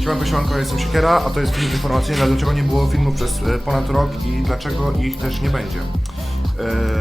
Siemanko, siemanko, ja jestem Siekiera, a to jest film informacyjny, dlaczego nie było filmu przez e, ponad rok i dlaczego ich też nie będzie.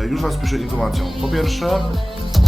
E, już Was piszę informacją. Po pierwsze,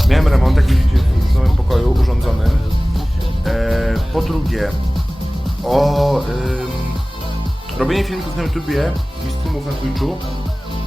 miałem remont, jak widzicie, w nowym pokoju urządzonym. E, po drugie, o ym, robienie filmików na YouTubie i streamów na Twitchu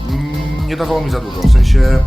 mm, nie dawało mi za dużo. W sensie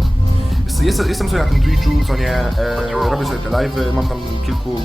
jest, jest, jestem sobie na tym Twitchu, co nie, e, robię sobie te live'y, mam tam kilku,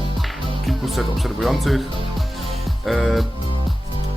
kilkuset obserwujących. E,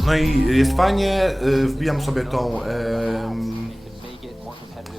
no i jest fajnie, e, wbijam sobie tą em,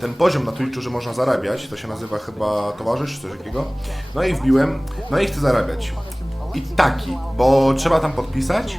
ten poziom na Twitchu, że można zarabiać, to się nazywa chyba towarzysz, coś takiego. No i wbiłem, no i chcę zarabiać. I taki, bo trzeba tam podpisać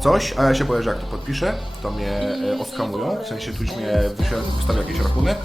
coś, a ja się boję, że jak to podpiszę, to mnie e, oskamują, w sensie Twitch mnie wyświe- wystawi jakiś rachunek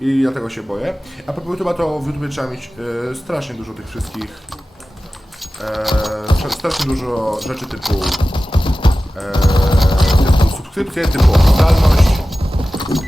i dlatego się boję. A propos YouTube'a, to w YouTube trzeba mieć e, strasznie dużo tych wszystkich, e, strasznie dużo rzeczy typu, e, typu subskrypcje, typu oglądalność,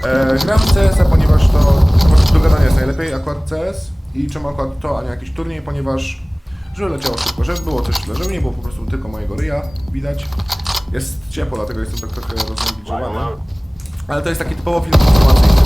E, gram w CS, ponieważ to do gadania jest najlepiej akurat CS i czemu akurat to, a nie jakiś turniej, ponieważ żeby leciało szybko, żeby było coś tyle, żeby nie było po prostu tylko mojego ryja, widać. Jest ciepło, dlatego jestem tak trochę roznegliżowany. Ale to jest taki typowo film informacyjny.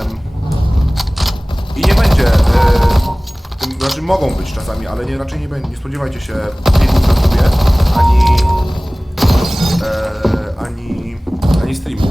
Em, I nie będzie, e, znaczy mogą być czasami, ale nie, raczej nie nie spodziewajcie się filmów na tubie, ani, e, ani, ani streamów.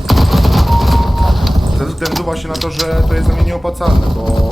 Ze względu właśnie na to, że to jest dla mnie nieopłacalne, bo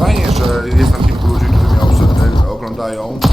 fajnie, że jest tam kilku ludzi, którzy mnie obs- oglądają z,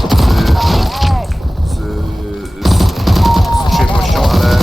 z, z, przyjemnością, ale,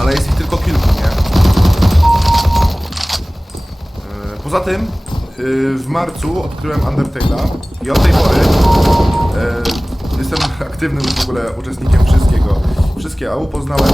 ale jest ich tylko kilku, nie? E, Poza tym e, w marcu odkryłem Undertale'a i od tej pory e, jestem aktywnym w ogóle uczestnikiem wszystkiego. Wszystkie AU poznałem,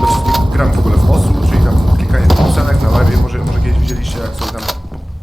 we wszystkich gram w ogóle w OSU, czyli tam klikanie piosenek na live, może, może kiedyś widzieliście jak sobie tam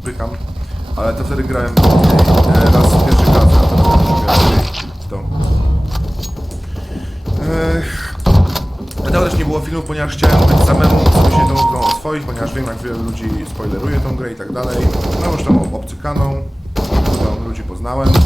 pykam, ale to wtedy grałem e, raz w pierwszej klasie, a potem już grałem w to. Dlatego też nie było filmów, ponieważ chciałem być samemu sobie się tą grą oswoić, ponieważ wiem jak wiele ludzi spoileruje tą grę i tak dalej. No już tam obcykaną, tam ludzi poznałem. Ehm,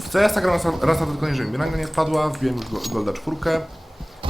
W CS gram raz, raz na tylko nie nie spadła, wbiłem już go- Golda czwórkę.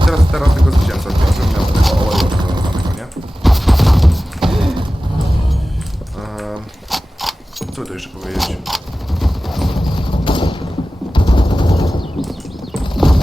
Teraz, teraz zwycięstwa wbiłem, żebym miał tego Owaja zaplanowanego, nie? Ehm, Co by tu jeszcze powiedzieć?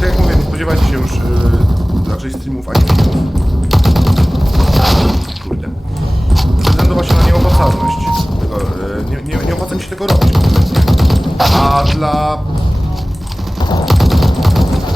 Tak jak mówię, nie spodziewajcie się już yy, raczej streamów filmów. Kurde. Ze względu właśnie na nieopłacalność tego, yy, nie, nie, nie opłaca mi się tego robić. A dla...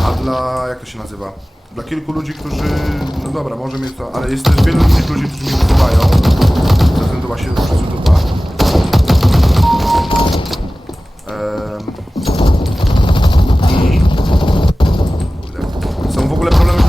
A dla... jak to się nazywa? Dla kilku ludzi, którzy... No dobra, może mnie to... Ale jest też wielu innych ludzi, którzy mnie wpływają. Ze względu właśnie przez YouTube'a. Em, I... Kurde. Są w ogóle problemy,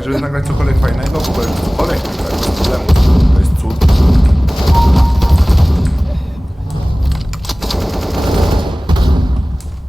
nagrać, żeby nagrać cokolwiek fajnego, w ogóle cokolwiek nagrać, bez problemu. To jest cud.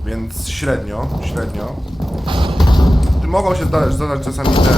Więc średnio, średnio. Mogą się zdarzać czasami te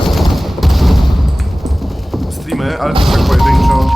streamy, ale to tak pojedynczo,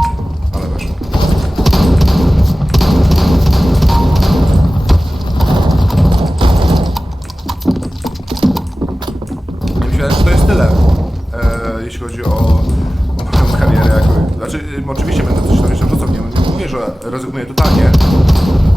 oczywiście będę coś tam jeszcze wrzucał, nie, nie mówię, że rezygnuję totalnie.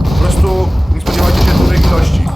Po prostu nie spodziewajcie się dużej ilości.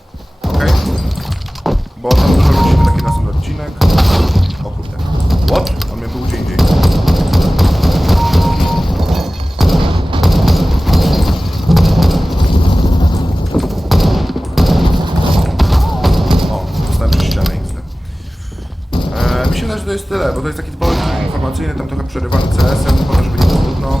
Przerywany CS-em, po to, żeby nie było trudno.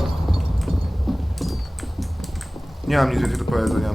Nie mam nic więcej do powiedzenia.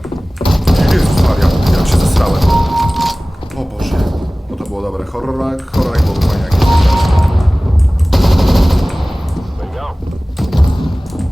Jezus Maria, jak się zesrałem. O Boże. No to było dobre. Horrorek, horrorek byłoby fajnie jak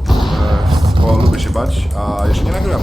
Eee, bo lubię się bać, a jeszcze nie nagrywam.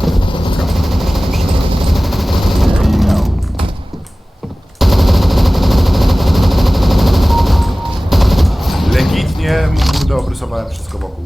Legitnie, to obrysowałem wszystko wokół.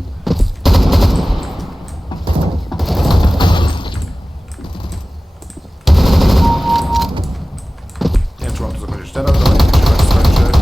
Nie wiem, czy mam to zakończyć teraz, ale nie wiem, czy tak skończy.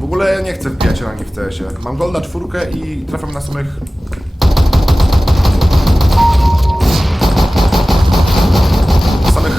W ogóle nie chcę wbijać rangi w CS-ie. Mam golda czwórkę i trafiam na samych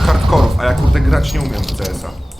hardkorów, a ja kurde grać nie umiem w CS-a.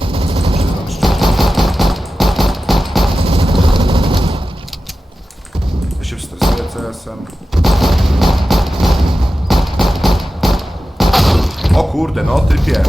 Kurde, no typie.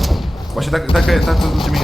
Właśnie tak, tak, tak to ludzie mnie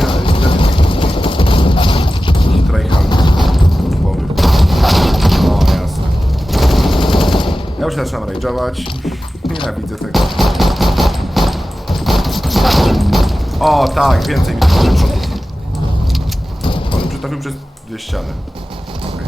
tryhard głowy. O, jasne. Ja już zaczynam rage'ować. Nienawidzę tego. O, tak, więcej mi tych headshotów. On przytrafił przez dwie ściany. Okej.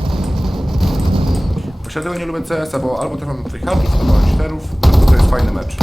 Właśnie dlatego nie lubię CS-a, bo albo trafiam tryhardów, albo cheaterów, to jest fajny mecz.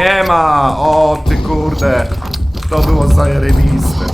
Nie ma! O, ty kurde. To było zajebiste,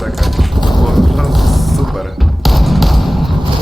no, super.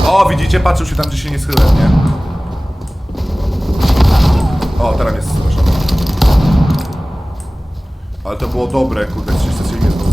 O, widzicie? Patrzył się tam, gdzie się nie schyłem, nie? O, teraz jest straszone. Ale to było dobre, kurde, coś chcecie mnie znowu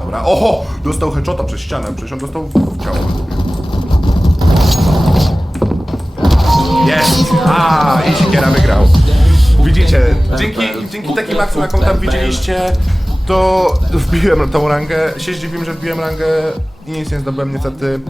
Dobra, oho! Dostał headshota przez ścianę, przecież on dostał w ciało. A, i siekiera wygrał. Widzicie, dzięki, dzięki takim akcjom, jaką tam widzieliście, to wbiłem tą rangę. Się zdziwiłem, że wbiłem rangę i nic nie zdobyłem niestety.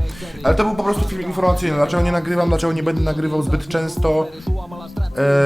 Ale to był po prostu film informacyjny. Dlaczego nie nagrywam, dlaczego nie będę nagrywał zbyt często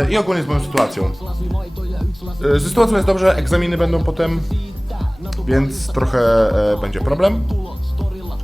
e, i ogólnie z moją sytuacją. E, z sytuacją jest dobrze, egzaminy będą potem, więc trochę e, będzie problem.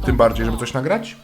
Tym bardziej, żeby coś nagrać.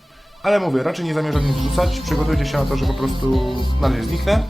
Ale mówię, raczej nie zamierzam nic wrzucać. Przygotujcie się na to, że po prostu na razie zniknę.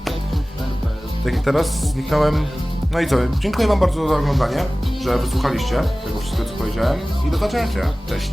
Tak jak teraz zniknąłem. No i co? Dziękuję Wam bardzo za oglądanie, że wysłuchaliście tego wszystkiego, co powiedziałem. I do zobaczenia. Cześć.